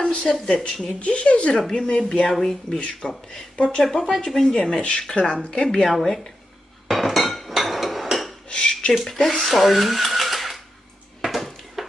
Witam serdecznie. Dzisiaj zrobimy biały biszkopt. Potrzebować będziemy szklankę białek, szczyptę soli,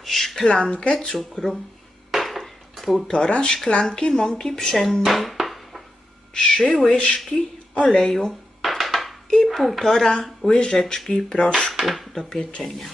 szklankę cukru, półtora szklanki mąki pszennej, trzy łyżki oleju i półtora łyżeczki proszku do pieczenia.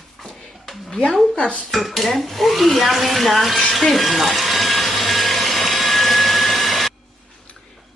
Białka z cukrem ubijamy na sztywno.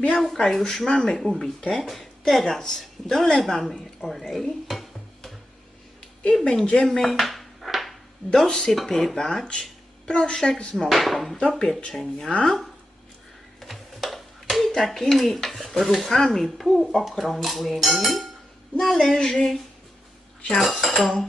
Białka już mamy ubite. Teraz dolewamy olej i będziemy dosypywać proszek z mąką do pieczenia. I takimi ruchami półokrągłymi należy ciasto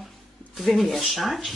wymieszać.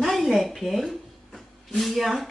Najlepiej jak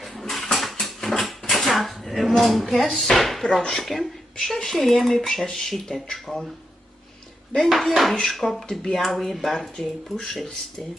cia- mąkę z proszkiem przesiejemy przez siteczką. Będzie biszkopt biały, bardziej puszysty.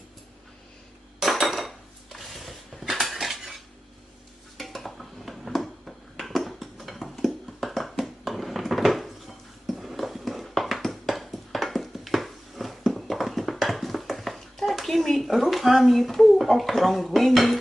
Takimi ruchami półokrągłymi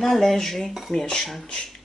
należy mieszać.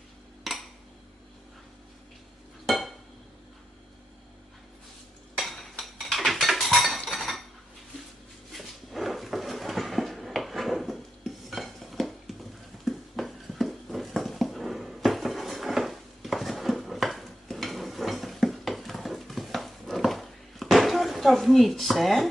Tortownicę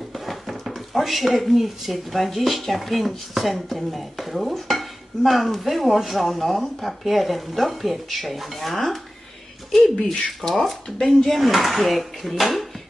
o średnicy 25 cm mam wyłożoną papierem do pieczenia i biszkopt będziemy piekli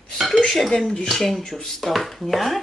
w 170 stopniach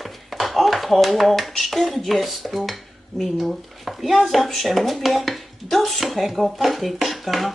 około 40 minut. Ja zawsze mówię do suchego patyczka.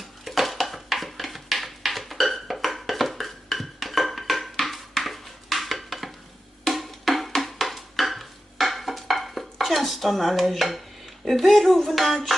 Ciasto należy wyrównać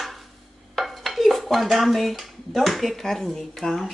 i wkładamy do piekarnika.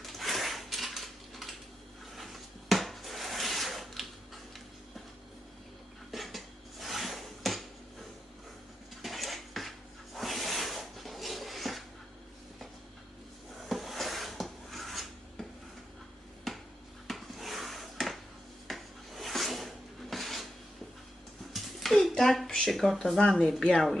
I tak przygotowany biały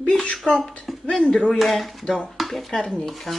biszkopt wędruje do piekarnika.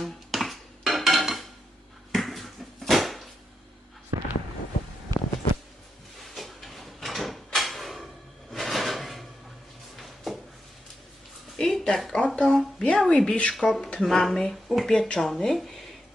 I tak oto biały biszkopt mamy upieczony.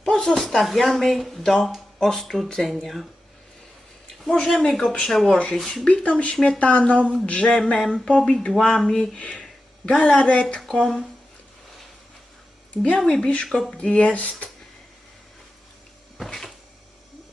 Pozostawiamy do ostudzenia. Możemy go przełożyć bitą śmietaną, drzemem, powidłami, galaretką. Biały biszkopt jest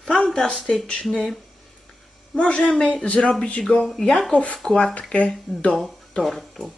fantastyczny. Możemy zrobić go jako wkładkę do tortu.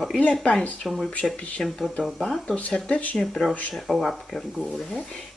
O ile Państwu mój przepis się podoba, to serdecznie proszę o łapkę w górę,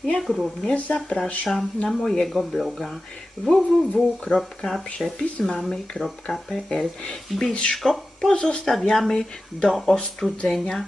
jak również zapraszam na mojego bloga www.przepismamy.pl Biszkop pozostawiamy do ostudzenia